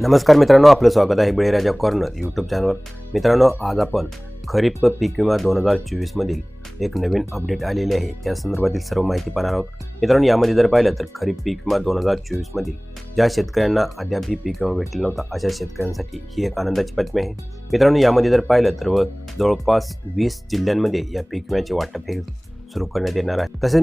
नमस्कार मित्रांनो आपलं स्वागत आहे बळीराजा कॉर्नर यूट्यूब चॅनलवर मित्रांनो आज आपण खरीप पीक विमा दोन हजार चोवीसमधील एक नवीन अपडेट आलेली आहे. त्या संदर्भातील सर्व माहिती पाहणार आहोत. मित्रांनो यामध्ये जर पाहिलं तर खरीप पीक विमा दोन हजार चोवीसमधील ज्या शेतकऱ्यांना अद्यापही पीक विमा भेटलेला नव्हता अशा शेतकऱ्यांसाठी ही एक आनंदाची बातमी आहे. मित्रांनो यामध्ये जर पाहिलं तर व जवळपास वीस जिल्ह्यांमध्ये या पीक विम्याचे वाटप हे सुरू करण्यात येणार आहे. तसेच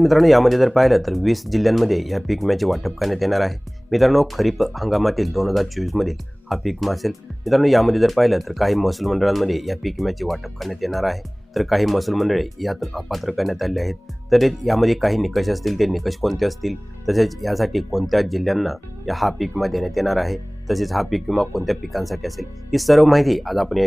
मित्रांनो यामध्ये जर पाहिलं तर वीस जिल्ह्यांमध्ये या पीक विम्याचे वाटप करण्यात येणार आहे. मित्रांनो खरीप हंगामातील दोन हजार चोवीसमधील हा पीक विमा असेल मित्रांनो यामध्ये जर पाहिलं तर काही महसूल मंडळांमध्ये या पीक विम्याचे वाटप करण्यात येणार आहे. तर काही महसूल मंडळे यातून अपात्र करण्यात आले आहेत. तर यामध्ये काही निकष असतील ते निकष कोणते असतील? तसेच यासाठी कोणत्या जिल्ह्यांना या हा पीक विमा देण्यात येणार आहे? तसेच हा पीक विमा कोणत्या पिकांसाठी असेल? ही सर्व माहिती आज आपण या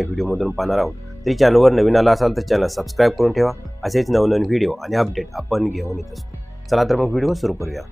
व्हिडिओमधून पाहणार आहोत. तरी चॅनलवर नवीन आला असाल तर चॅनल सबस्क्राईब करून ठेवा. असेच नवनवीन व्हिडिओ आणि अपडेट आपण घेऊन येत असतो. चला तर मग व्हिडिओ सुरू करूया.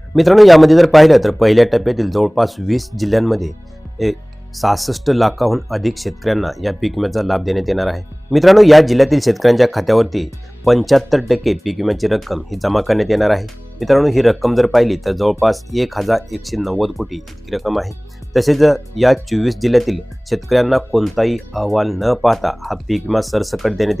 मित्रांनो यामध्ये जर पाहिलं तर पहिल्या टप्प्यातील जवळपास वीस जिल्ह्यांमध्ये ए, सहासष्ट लाखाहून अधिक शेतकऱ्यांना या पीक विम्याचा लाभ देण्यात येणार आहे. मित्रांनो या जिल्ह्यातील शेतकऱ्यांच्या खात्यावरती पंच्याहत्तर टक्के पीक विम्याची रक्कम ही जमा करण्यात येणार आहे. मित्रांनो ही रक्कम जर पाहिली तर जवळपास एक हजार एकशे नव्वद कोटी इतकी रक्कम आहे. तसेच या चोवीस जिल्ह्यातील शेतकऱ्यांना कोणताही अहवाल न पाहता हा पीक विमा सरसकट देण्यात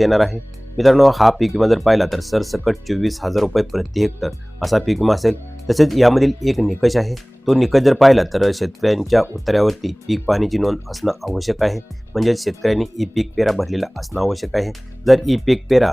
येणार आहे. मित्रांनो हा पीक विमा जर पाहिला तर सरसकट चोवीस हजार रुपये प्रति हेक्टर असा पीक विमा असेल. तसेच यामधील एक निकष आहे. तो निकष जर पाहिला तर शेतकऱ्यांच्या उत्तरावरती पीक पाहणीची नोंद असणं आवश्यक आहे. म्हणजे शेतकऱ्यांनी ई पीक पेरा भरलेला असणं आवश्यक आहे. जर ई पीक पेरा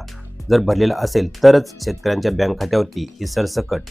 जर भरलेला असेल तरच शेतकऱ्यांच्या बँक खात्यावरती ही सरसकट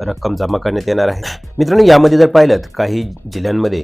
रक्कम जमा करण्यात येणार आहे. मित्रांनो यामध्ये जर पाहिलं तर काही जिल्ह्यांमध्ये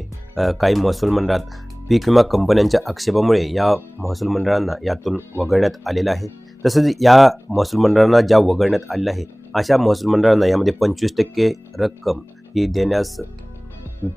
काही महसूल मंडळात पीक विमा कंपन्यांच्या आक्षेपामुळे या महसूल मंडळांना यातून वगळण्यात आलेलं आहे. तसंच या महसूल मंडळांना ज्या वगळण्यात आलेल्या आहे अशा महसूल मंडळांना यामध्ये पंचवीस टक्के रक्कम ही देण्यास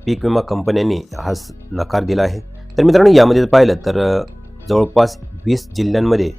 पीक विमा कंपन्यांनी हा नकार दिला आहे. तर मित्रांनो यामध्ये जर पाहिलं तर जवळपास वीस जिल्ह्यांमध्ये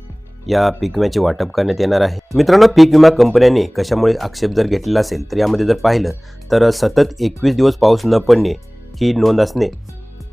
या पीक विम्याचे वाटप करण्यात येणार आहे. मित्रांनो पीक विमा कंपन्यांनी कशामुळे आक्षेप जर घेतलेला असेल तर यामध्ये जर पाहिलं तर सतत एकवीस दिवस पाऊस न पडणे ही नोंद असणे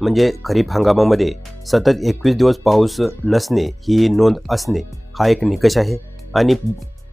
म्हणजे खरीप हंगामामध्ये सतत एकवीस दिवस पाऊस नसणे ही नोंद असणे हा एक निकष आहे. आणि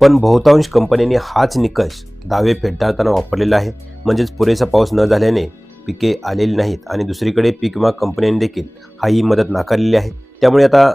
पण बहुतांश कंपन्यांनी हाच निकष दावे फेटाळताना वापरलेला आहे. म्हणजेच पुरेसा पाऊस न झाल्याने पिके आलेली नाहीत आणि दुसरीकडे पीक विमा कंपन्यांनी देखील हा ही मदत नाकारलेली आहे. त्यामुळे आता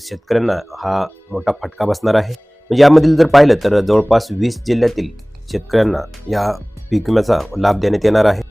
शेतकऱ्यांना हा मोठा फटका बसणार आहे. म्हणजे यामधील जर पाहिलं तर जवळपास वीस जिल्ह्यातील शेतकऱ्यांना या पीक विम्याचा लाभ देण्यात येणार आहे.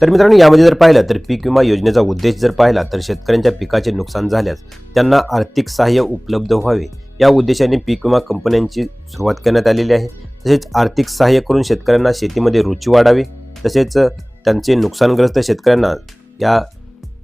तर मित्रांनो यामध्ये जर पाहिलं तर पीक विमा योजनेचा उद्देश जर पाहिला तर शेतकऱ्यांच्या पिकाचे नुकसान झाल्यास त्यांना आर्थिक सहाय्य उपलब्ध व्हावे. या उद्देशाने पीक विमा कंपन्यांची सुरुवात करण्यात आलेली आहे. तसेच आर्थिक सहाय्य करून शेतकऱ्यांना शेतीमध्ये रुची वाढावी. तसेच त्यांचे नुकसानग्रस्त शेतकऱ्यांना या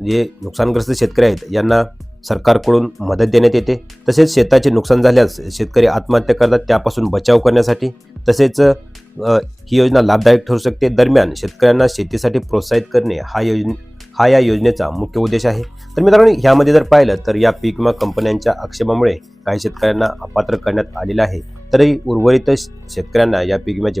जे नुकसानग्रस्त शेतकरी आहेत यांना सरकारकडून मदत देण्यात येते. तसेच शेताचे नुकसान झाल्यास शेतकरी आत्महत्या करतात त्यापासून बचाव करण्यासाठी. तसेच ही योजना लाभदायक ठरू शकते. दरम्यान शेतकऱ्यांना शेतीसाठी प्रोत्साहित करणे हा योजने हा या योजनेचा मुख्य उद्देश आहे. तर मित्रांनो ह्यामध्ये जर पाहिलं तर या पीक विमा कंपन्यांच्या आक्षेपामुळे काही शेतकऱ्यांना अपात्र करण्यात आलेलं आहे. तरी उर्वरित शेतकऱ्यांना या पीक विम्याचे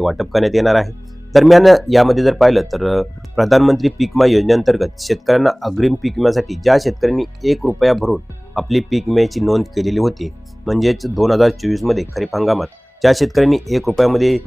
वाटप करण्यात येणार आहे. दरम्यान यामध्ये जर पाहिलं तर प्रधानमंत्री पीक विमा योजनेअंतर्गत शेतकऱ्यांना अग्रिम पीक विम्यासाठी ज्या शेतकऱ्यांनी एक रुपया भरून आपली पीक विम्याची नोंद केलेली होती म्हणजेच दोन हजार चोवीसमध्ये खरीप हंगामात ज्या शेतकऱ्यांनी एक रुपयामध्ये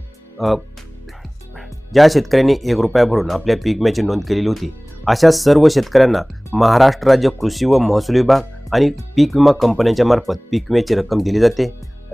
ज्या शेतकऱ्यांनी एक रुपया भरून आपल्या पीक विम्याची नोंद केलेली होती अशा सर्व शेतकऱ्यांना महाराष्ट्र राज्य कृषी व महसूल विभाग आणि पीक विमा कंपन्यांच्या मार्फत पीक विम्याची रक्कम दिली जाते.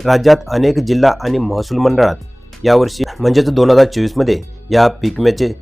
राज्यात अनेक जिल्हा आणि महसूल मंडळात यावर्षी म्हणजेच दोन हजार चोवीसमध्ये या पीक विम्याचे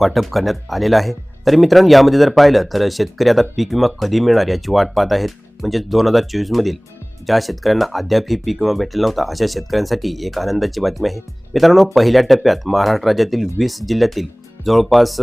वाटप करण्यात आलेलं आहे. तर मित्रांनो यामध्ये जर पाहिलं तर शेतकरी आता पीक विमा कधी मिळणार याची वाट पाहत आहेत. म्हणजेच दोन हजार चोवीसमधील ज्या शेतकऱ्यांना अद्याप ही पीक विमा भेटला नव्हता अशा शेतकऱ्यांसाठी एक आनंदाची बातमी आहे. मित्रांनो पहिल्या टप्प्यात महाराष्ट्र राज्यातील वीस जिल्ह्यातील जवळपास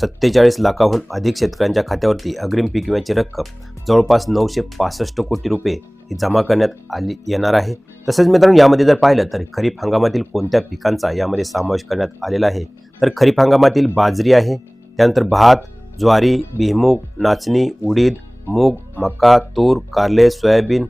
सत्तेचाळीस लाखाहून अधिक शेतकऱ्यांच्या खात्यावरती अग्रिम पीक विम्याची रक्कम जवळपास नऊशे पासष्ट कोटी रुपये ही जमा करण्यात आली येणार आहे. तसेच मित्रांनो यामध्ये जर पाहिलं तर खरीप हंगामातील कोणत्या पिकांचा यामध्ये समावेश करण्यात आलेला आहे? तर खरीप हंगामातील बाजरी आहे त्यानंतर भात ज्वारी भुईमूग नाचणी उडीद मूग मका तूर कारले सोयाबीन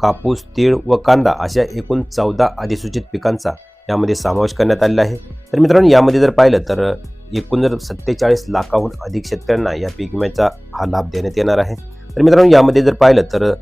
कापूस तीळ व कांदा अशा एकूण चौदा अधिसूचित पिकांचा यामध्ये समावेश करण्यात आलेला आहे. तर मित्रांनो यामध्ये जर पाहिलं तर एकूण जर सत्तेचाळीस लाखाहून अधिक शेतकऱ्यांना या पीक विम्याचा हा लाभ देण्यात येणार आहे. तर मित्रांनो यामध्ये जर पाहिलं तर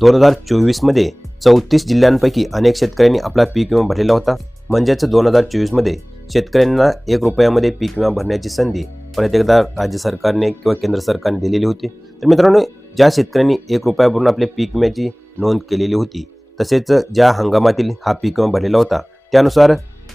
दोन हजार चोवीसमध्ये चौतीस जिल्ह्यांपैकी अनेक शेतकऱ्यांनी आपला पीक विमा भरलेला होता. म्हणजेच दोन हजार चोवीसमध्ये शेतकऱ्यांना एक रुपयामध्ये पीक विमा भरण्याची संधी परत एकदा राज्य सरकारने किंवा केंद्र सरकारने दिलेली होती. तर मित्रांनो ज्या शेतकऱ्यांनी एक रुपया भरून आपल्या पीक विम्याची नोंद केलेली होती तसेच ज्या हंगामातील हा पीक विमा भरलेला होता त्यानुसार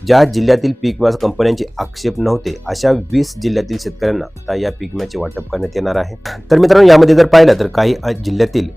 ज्या जिल्ह्यातील पीक विमा कंपन्यांचे आक्षेप नव्हते अशा वीस जिल्ह्यातील शेतकऱ्यांना आता या पीक विम्याचे वाटप करण्यात येणार आहे. तर मित्रांनो यामध्ये जर पाहिलं तर काही जिल्ह्यातील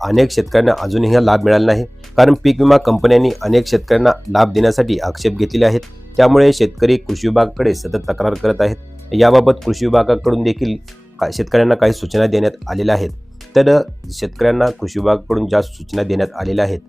अनेक शेतकऱ्यांना अजूनही हा लाभ मिळाला नाही. कारण पीक विमा कंपन्यांनी अनेक शेतकऱ्यांना लाभ देण्यासाठी आक्षेप घेतलेले आहेत. त्यामुळे शेतकरी कृषी विभागाकडे सतत तक्रार करत आहेत. याबाबत कृषी विभागाकडून देखील का- शेतकऱ्यांना काही सूचना देण्यात आलेल्या आहेत. तर शेतकऱ्यांना कृषी विभागाकडून ज्या सूचना देण्यात आलेल्या आहेत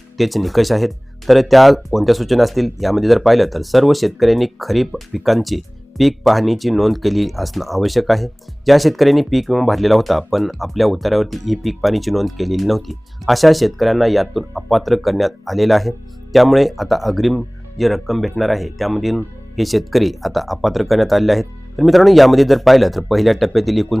तेच निकष आहेत. तर त्या कोणत्या सूचना असतील यामध्ये जर पाहिलं तर सर्व शेतकऱ्यांनी खरीप पिकांची पीक पाहणीची नोंद केली असणं आवश्यक आहे. ज्या शेतकऱ्यांनी पीक विमा भरलेला होता पण आपल्या उतारावरती ई पीक पाहणीची नोंद केलेली नव्हती अशा शेतकऱ्यांना यातून अपात्र करण्यात आलेलं आहे. त्यामुळे आता अग्रिम जी रक्कम भेटणार आहे त्यामधून हे शेतकरी आता अपात्र करण्यात आलेले आहेत. तर मित्रांनो यामध्ये जर पाहिलं तर पहिल्या टप्प्यातील एकूण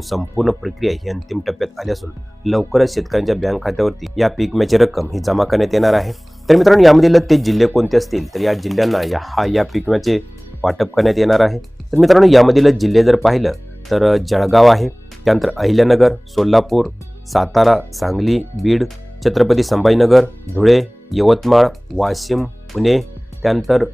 संपूर्ण प्रक्रिया ही अंतिम टप्प्यात आली असून लवकरच शेतकऱ्यांच्या बँक खात्यावरती या पीक विम्याची रक्कम ही जमा करण्यात येणार आहे. तर मित्रांनो यामधील ते जिल्हे कोणते असतील तर या जिल्ह्यांना या हा या पीक विम्याचे वाटप करण्यात येणार आहे. तर मित्रांनो यामधील जिल्हे जर पाहिलं तर जळगाव आहे त्यानंतर अहिल्यानगर सोलापूर सातारा सांगली बीड छत्रपती संभाजीनगर धुळे यवतमाळ वाशिम पुणे त्यानंतर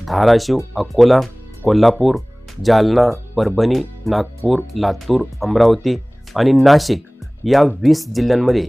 धाराशिव अकोला कोल्हापूर जालना परभणी नागपूर लातूर अमरावती आणि नाशिक या वीस जिल्ह्यांमध्ये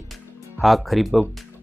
हा खरीप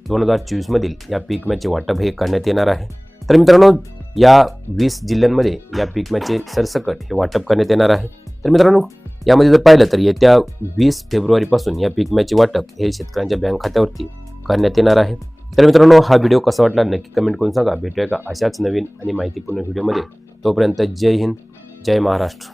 दोन हजार चोवीसमधील या पीक विम्याचे वाटप हे करण्यात येणार आहे. तर मित्रांनो या वीस जिल्ह्यांमध्ये या पीक विम्याचे सरसकट हे वाटप करण्यात येणार आहे. तर मित्रांनो यामध्ये जर पाहिलं तर येत्या वीस फेब्रुवारीपासून या पीक विम्याचे वाटप हे शेतकऱ्यांच्या बँक खात्यावरती करण्यात येणार आहे. तर मित्रांनो हा व्हिडिओ कसा वाटला नक्की कमेंट करून सांगा. भेटूया का अशाच नवीन आणि माहितीपूर्ण व्हिडिओमध्ये. तोपर्यंत जय हिंद. जय महाराष्ट्र.